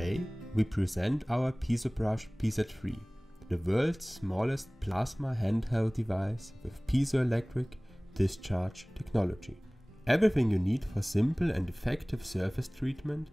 Today we present our PiezoBrush PZ3, the world's smallest plasma handheld device with piezoelectric discharge technology. Everything you need for simple and effective surface treatment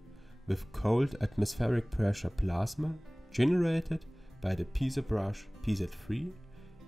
with cold atmospheric pressure plasma generated by the PiezoBrush PZ3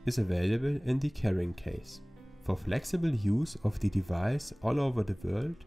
is available in the carrying case. For flexible use of the device all over the world,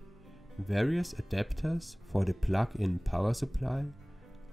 various adapters for the plug-in power supply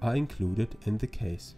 are included in the case.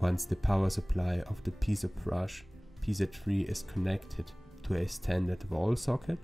Once the power supply of the PiezoBrush PZ3 is connected to a standard wall socket,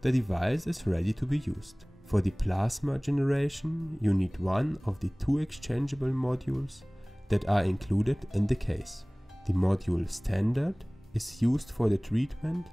the device is ready to be used. For the plasma generation you need one of the two exchangeable modules that are included in the case. The module standard is used for the treatment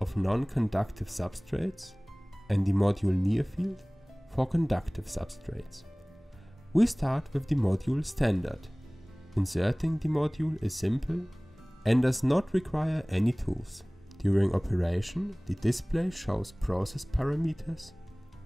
of non-conductive substrates and the module near field for conductive substrates. We start with the module standard. Inserting the module is simple and does not require any tools. During operation, the display shows process parameters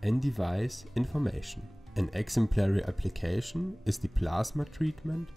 and device information. An exemplary application is the plasma treatment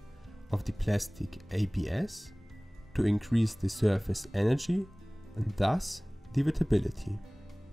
of the plastic ABS to increase the surface energy and thus the wettability.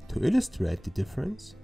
To illustrate the difference,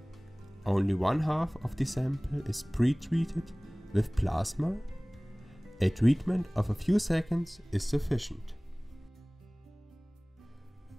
only one half of the sample is pre-treated with plasma. A treatment of a few seconds is sufficient.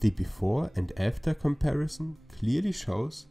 The before and after comparison clearly shows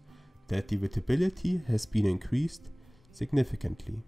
that the wettability has been increased significantly.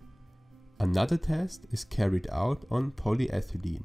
Another test is carried out on polyethylene.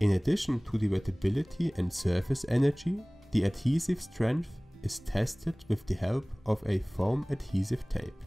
In addition to the wettability and surface energy, the adhesive strength is tested with the help of a foam adhesive tape.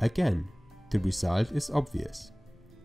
Again, the result is obvious.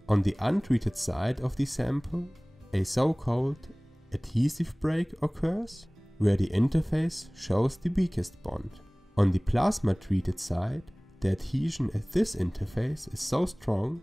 On the untreated side of the sample, a so-called adhesive break occurs, where the interface shows the weakest bond. On the plasma treated side, the adhesion at this interface is so strong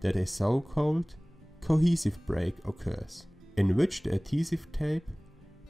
that a so-called cohesive break occurs, in which the adhesive tape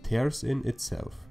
tears in itself.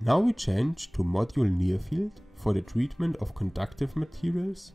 Now we change to module near field for the treatment of conductive materials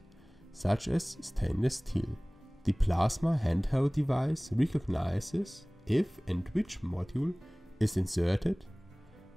such as stainless steel. The plasma handheld device recognizes if and which module is inserted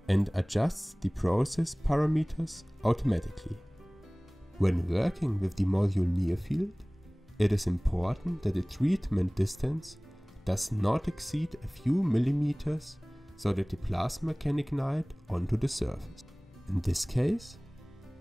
and adjusts the process parameters automatically. When working with the module near field, it is important that the treatment distance does not exceed a few millimeters so that the plasma can ignite onto the surface. In this case,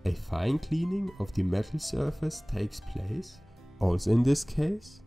a fine cleaning of the metal surface takes place. Also in this case,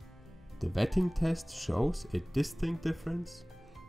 the wetting test shows a distinct difference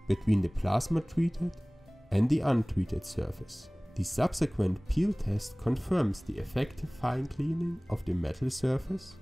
between the plasma treated and the untreated surface. The subsequent peel test confirms the effective fine cleaning of the metal surface,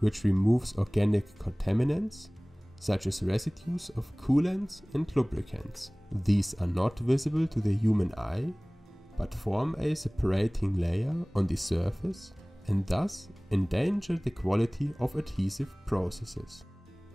which removes organic contaminants such as residues of coolants and lubricants. These are not visible to the human eye, but form a separating layer on the surface and thus endanger the quality of adhesive processes.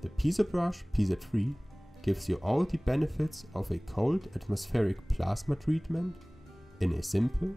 The PiezoBrush PZ3 gives you all the benefits of a cold atmospheric plasma treatment in a simple,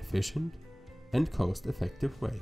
efficient and cost-effective way.